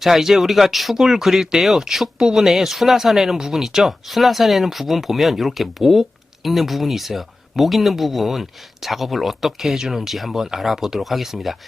자, 이제 우리가 축을 그릴 때요. 축 부분에 수나사 내는 부분 있죠? 수나사 내는 부분 보면 이렇게 목 있는 부분이 있어요. 목 있는 부분 작업을 어떻게 해주는지 한번 알아보도록 하겠습니다.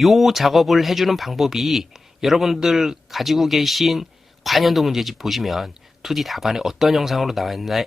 요 작업을 해주는 방법이 여러분들 가지고 계신 관연도 문제집 보시면 2D 답안에 어떤 영상으로 나와 있나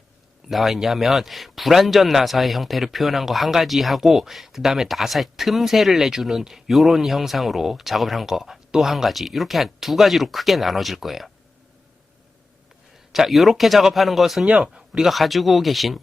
나와 있냐면 불완전 나사의 형태를 표현한 거 한 가지 하고 그 다음에 나사의 틈새를 내주는 요런 형상으로 작업을 한 거 또 한 가지 이렇게 한 두 가지로 크게 나눠질 거예요. 자, 요렇게 작업하는 것은요 우리가 가지고 계신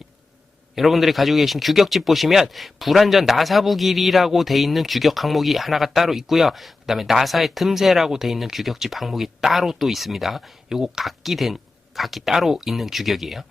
여러분들이 가지고 계신 규격집 보시면 불완전 나사부 길이라고 돼 있는 규격 항목이 하나가 따로 있고요. 그 다음에 나사의 틈새라고 돼 있는 규격집 항목이 따로 또 있습니다. 요거 각기 된 각기 따로 있는 규격이에요.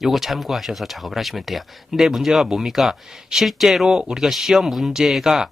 요거 참고하셔서 작업을 하시면 돼요. 근데 문제가 뭡니까? 실제로 우리가 시험 문제가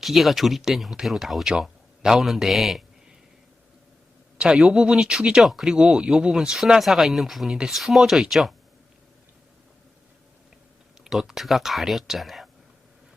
기계가 조립된 형태로 나오죠. 나오는데 자, 요 부분이 축이죠. 그리고 요 부분 수나사가 있는 부분인데 숨어져 있죠. 너트가 가렸잖아요.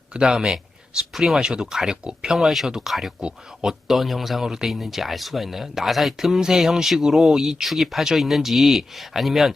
그 다음에 스프링 와셔도 가렸고 평 와셔도 가렸고 어떤 형상으로 돼 있는지 알 수가 있나요? 나사의 틈새 형식으로 이 축이 파져 있는지 아니면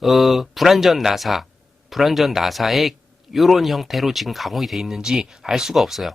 어, 불완전 나사, 불완전 나사의 요런 형태로 지금 가공이 돼 있는지 알 수가 없어요.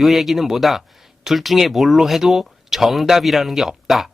요 얘기는 뭐다? 둘 중에 뭘로 해도 정답이라는 게 없다.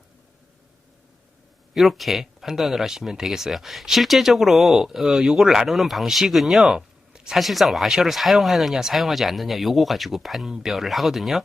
이렇게 판단을 하시면 되겠어요. 실제적으로 어, 요거를 나누는 방식은요. 사실상 와셔를 사용하느냐 사용하지 않느냐 요거 가지고 판별을 하거든요.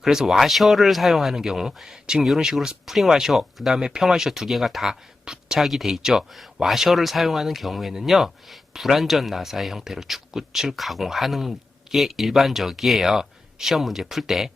그래서 와셔를 사용하는 경우 지금 이런 식으로 스프링 와셔 그 다음에 평와셔 두 개가 다 부착이 돼 있죠. 와셔를 사용하는 경우에는요 불완전 나사의 형태로 축구을 가공하는 게 일반적이에요. 시험 문제 풀 때.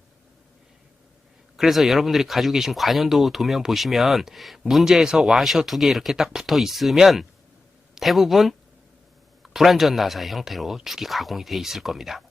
그래서 여러분들이 가지고 계신 관연도 도면 보시면 문제에서 와셔 두 개 이렇게 딱 붙어 있으면 대부분 불완전 나사의 형태로 축이 가공이 돼 있을 겁니다.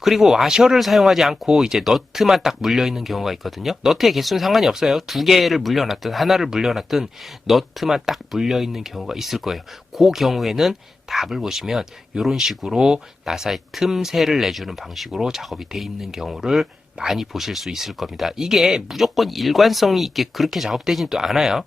그리고 와셔를 사용하지 않고 이제 너트만 딱 물려 있는 경우가 있거든요. 너트의 개수는 상관이 없어요. 두 개를 물려놨든 하나를 물려놨든 너트만 딱 물려 있는 경우가 있을 거예요. 그 경우에는 답을 보시면 이런 식으로 나사의 틈새를 내주는 방식으로 작업이 돼 있는 경우를 많이 보실 수 있을 겁니다. 이게 무조건 일관성이 있게 그렇게 작업되진 또 않아요.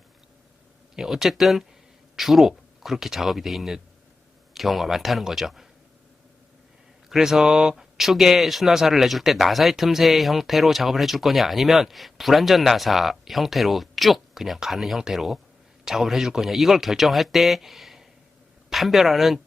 어쨌든 주로 그렇게 작업이 돼 있는 경우가 많다는 거죠. 그래서 축에 수나사를 내줄 때 나사의 틈새 형태로 작업을 해줄 거냐 아니면 불완전 나사 형태로 쭉 그냥 가는 형태로 작업을 해줄 거냐 이걸 결정할 때 판별하는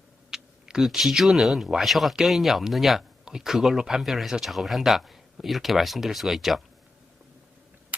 그 기준은 와셔가 껴있냐 없느냐 그걸로 판별을 해서 작업을 한다 이렇게 말씀드릴 수가 있죠.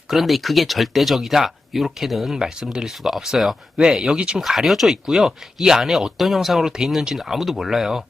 그런데 그게 절대적이다 이렇게는 말씀드릴 수가 없어요. 왜 여기 지금 가려져 있고요. 이 안에 어떤 형상으로 돼 있는지는 아무도 몰라요.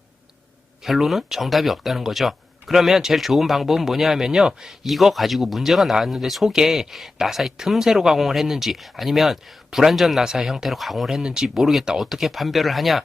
결론은 정답이 없다는 거죠. 그러면 제일 좋은 방법은 뭐냐 하면요. 이거 가지고 문제가 나왔는데 속에 나사의 틈새로 가공을 했는지 아니면 불완전 나사의 형태로 가공을 했는지 모르겠다. 어떻게 판별을 하냐?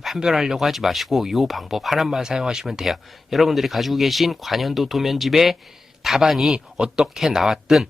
판별하려고 하지 마시고 이 방법 하나만 사용하시면 돼요. 여러분들이 가지고 계신 관연도 도면집의 답안이 어떻게 나왔든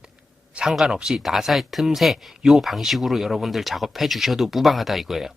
상관없이 나사의 틈새 요 방식으로 여러분들 작업해 주셔도 무방하다 이거예요.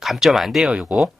감점 안 돼요, 요거.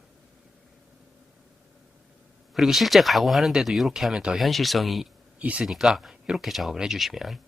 그리고 실제 가공하는데도 이렇게 하면 더 현실성이 있으니까 이렇게 작업을 해주시면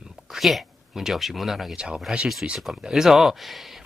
음, 크게 문제없이 무난하게 작업을 하실 수 있을 겁니다. 그래서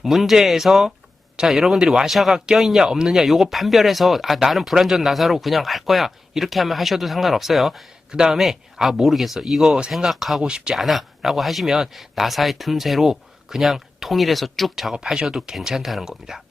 문제에서 자 여러분들이 와샤가 껴있냐 없느냐 요거 판별해서 아 나는 불완전 나사로 그냥 할 거야 이렇게 하면 하셔도 상관없어요. 그 다음에 아 모르겠어 이거 생각하고 싶지 않아 라고 하시면 나사의 틈새로 그냥 통일해서 쭉 작업하셔도 괜찮다는 겁니다.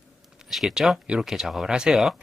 아시겠죠? 이렇게 작업을 하세요.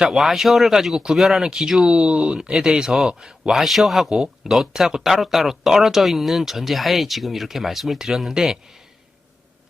자, 와셔를 가지고 구별하는 기준에 대해서 와셔하고 너트하고 따로따로 떨어져 있는 전제 하에 지금 이렇게 말씀을 드렸는데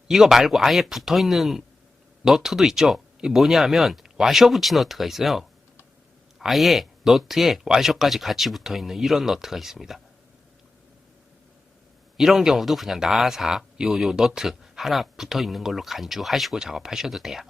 이거 말고 아예 붙어 있는 너트도 있죠. 뭐냐 하면 와셔 붙인 너트가 있어요. 아예 너트에 와셔까지 같이 붙어 있는 이런 너트가 있습니다. 이런 경우도 그냥 나사, 요, 요 너트 하나 붙어 있는 걸로 간주하시고 작업하셔도 돼요.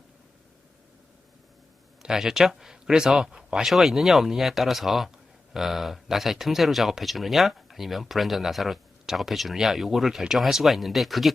자, 아셨죠? 그래서 와셔가 있느냐 없느냐에 따라서 어, 나사의 틈새로 작업해 주느냐 아니면 불완전 나사로 작업해 주느냐 요거를 결정할 수가 있는데 그게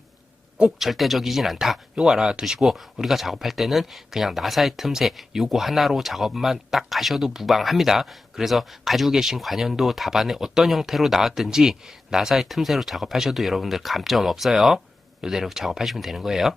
꼭 절대적이진 않다. 요거 알아두시고 우리가 작업할 때는 그냥 나사의 틈새 요거 하나로 작업만 딱 하셔도 무방합니다. 그래서 가지고 계신 관연도 답안에 어떤 형태로 나왔든지 나사의 틈새로 작업하셔도 여러분들 감점 없어요. 요대로 작업하시면 되는 거예요.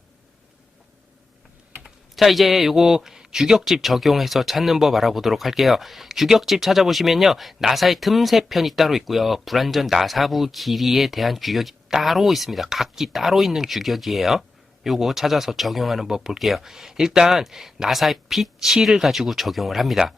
자, 이제 요거 규격집 적용해서 찾는 법 알아보도록 할게요. 규격집 찾아보시면요. 나사의 틈새 편이 따로 있고요. 불완전 나사부 길이에 대한 규격이 따로 있습니다. 각기 따로 있는 규격이에요. 요거 찾아서 적용하는 법 볼게요. 일단 나사의 피치를 가지고 적용을 합니다.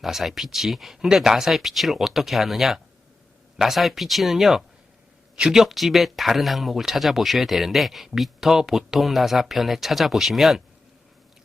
나사의 피치. 근데 나사의 피치를 어떻게 하느냐? 나사의 피치는요. 규격집의 다른 항목을 찾아보셔야 되는데 미터 보통 나사 편에 찾아보시면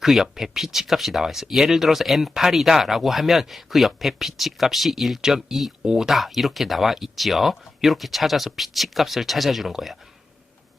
그 옆에 피치 값이 나와 있어요. 예를 들어서 M8이다 라고 하면 그 옆에 피치 값이 1.25다 이렇게 나와 있지요. 이렇게 찾아서 피치 값을 찾아주는 거예요.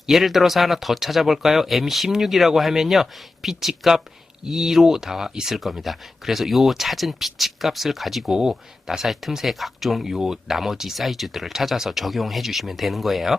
예를 들어서 하나 더 찾아볼까요? M16이라고 하면요. 피치 값 2로 나와 있을 겁니다. 그래서 요 찾은 피치 값을 가지고 나사의 틈새 각종 요 나머지 사이즈들을 찾아서 적용해 주시면 되는 거예요.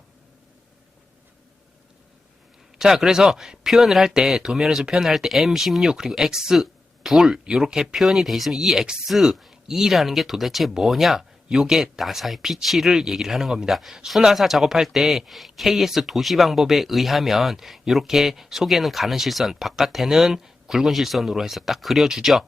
자, 그래서 표현을 할 때, 도면에서 표현을 할 때 M16 그리고 X2 이렇게 표현이 돼 있으면 이 X2라는 게 도대체 뭐냐? 요게 나사의 피치를 얘기를 하는 겁니다. 수나사 작업할 때 KS 도시 방법에 의하면 이렇게 속에는 가는 실선, 바깥에는 굵은 실선으로 해서 딱 그려주죠.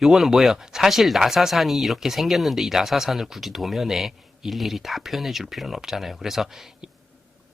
요거는 뭐예요? 사실 나사산이 이렇게 생겼는데 이 나사산을 굳이 도면에 일일이 다 표현해 줄 필요는 없잖아요. 그래서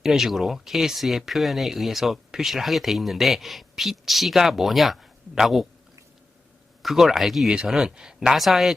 이런 식으로 KS의 표현에 의해서 표시를 하게 돼 있는데 피치가 뭐냐라고 그걸 알기 위해서는 나사의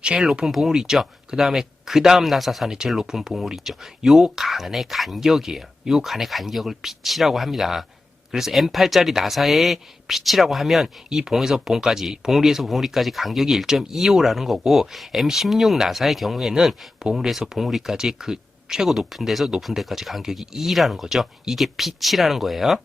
제일 높은 봉우리 있죠. 그 다음에 그 다음 나사산의 제일 높은 봉우리 있죠. 요 간의 간격이에요. 요 간의 간격을 피치라고 합니다. 그래서 M8짜리 나사의 피치라고 하면 이 봉에서 봉까지, 봉우리에서 봉우리까지 간격이 1.25라는 거고 M16 나사의 경우에는 봉우리에서 봉우리까지 그 최고 높은 데서 높은 데까지 간격이 2라는 거죠. 이게 피치라는 거예요.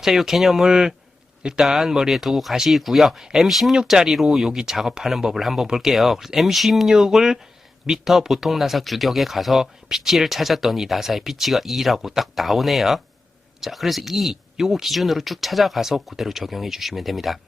자, 이 개념을 일단 머리에 두고 가시고요. M16짜리로 여기 작업하는 법을 한번 볼게요. M16을 미터 보통 나사 규격에 가서 피치를 찾았더니 나사의 피치가 2라고 딱 나오네요. 자, 그래서 2, 요거 기준으로 쭉 찾아가서 그대로 적용해 주시면 됩니다.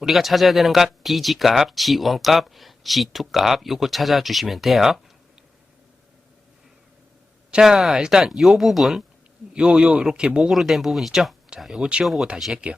우리가 찾아야 되는 값, DG 값, G1 값, G2 값, 요거 찾아주시면 돼요. 자, 일단 요 부분, 요, 요, 이렇게 목으로 된 부분 있죠? 자, 요거 치워보고 다시 할게요.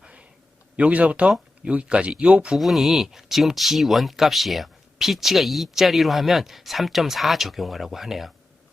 여기서부터 여기까지. 요 부분이 지금 G1 값이에요. 피치가 2짜리로 하면 3.4 적용하라고 하네요.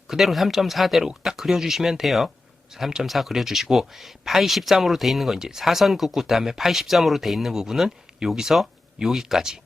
그대로 3.4대로 딱 그려주시면 돼요. 3.4 그려주시고, 파이 13으로 돼 있는 거 이제 사선 긋고 다음에 파이 13으로 돼 있는 부분은 여기서 여기까지.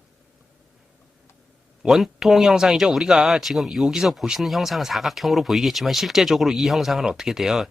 원통 형상이죠. 우리가 지금 여기서 보시는 형상은 사각형으로 보이겠지만 실제적으로 이 형상은 어떻게 돼요?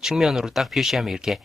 측면으로 딱 표시하면 이렇게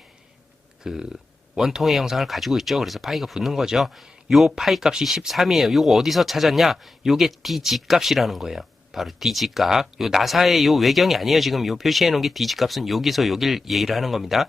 그 원통의 형상을 가지고 있죠. 그래서 파이가 붙는 거죠. 요 파이 값이 13이에요. 요거 어디서 찾았냐? 요게 DG 값이라는 거예요. 바로 DG 값. 요 나사의 요 외경이 아니에요. 지금 요 표시해 놓은 게 DG 값은 여기서 여길 얘기를 하는 겁니다.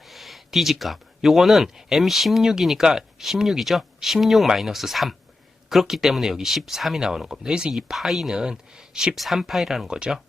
DG 값. 요거는 M16이니까 16이죠. 16 마이너스 3. 그렇기 때문에 여기 13이 나오는 겁니다. 그래서 이 파이는 13파이라는 거죠.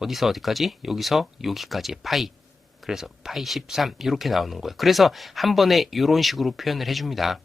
어디서 어디까지? 여기서 여기까지의 파이. 그래서 파이 13 이렇게 나오는 거예요. 그래서 한 번에 이런 식으로 표현을 해줍니다.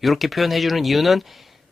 이렇게 표현해주는 이유는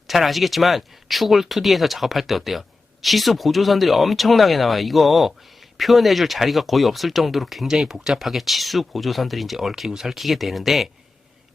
잘 아시겠지만 축을 2D에서 작업할 때 어때요? 지수 보조선들이 엄청나게 나와요. 이거 표현해줄 자리가 거의 없을 정도로 굉장히 복잡하게 치수 보조선들이 이제 얽히고 설키게 되는데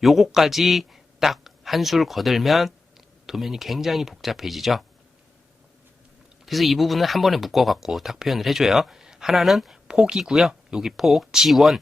요거까지 딱 한술 거들면 도면이 굉장히 복잡해지죠. 그래서 이 부분은 한 번에 묶어갖고 딱 표현을 해줘요. 하나는 폭이고요. 여기 폭 G1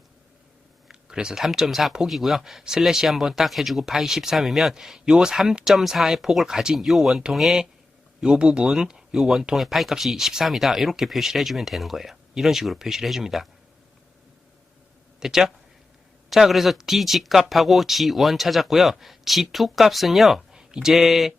그래서 3.4 폭이고요. 슬래시 한번 딱 해주고 파이 13이면 요 3.4의 폭을 가진 요 원통의 요 부분 요 원통의 파이 값이 13이다. 이렇게 표시를 해주면 되는 거예요. 이런 식으로 표시를 해줍니다. 됐죠? 자, 그래서 DG 값하고 G1 찾았고요. G2 값은요, 이제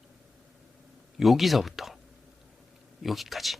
여기서부터 여기까지.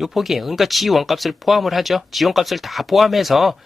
요 폭이에요. 그러니까 G1 값을 포함을 하죠. G1 값을 다 포함해서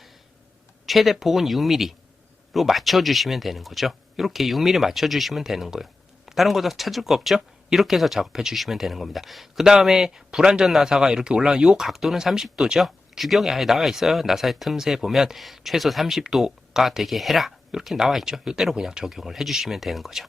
최대 폭은 6mm로 맞춰주시면 되는 거죠. 이렇게 6mm 맞춰주시면 되는 거예요. 다른 거 더 찾을 거 없죠? 이렇게 해서 작업해 주시면 되는 겁니다. 그 다음에 불완전 나사가 이렇게 올라간 요 각도는 30도죠. 규격이 아예 나와 있어요. 나사의 틈새 보면 최소 30도가 되게 해라. 이렇게 나와 있죠. 이대로 그냥 적용을 해주시면 되는 거죠.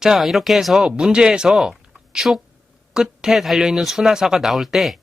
자, 이렇게 해서 문제에서 축 끝에 달려있는 순화사가 나올 때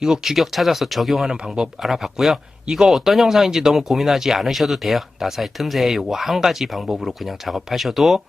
이거 규격 찾아서 적용하는 방법 알아봤고요. 이거 어떤 영상인지 너무 고민하지 않으셔도 돼요. 나사의 틈새에 요거 한 가지 방법으로 그냥 작업하셔도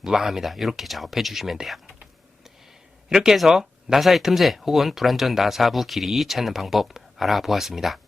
무방합니다. 이렇게 작업해 주시면 돼요. 이렇게 해서 나사의 틈새 혹은 불완전 나사부 길이 찾는 방법 알아보았습니다.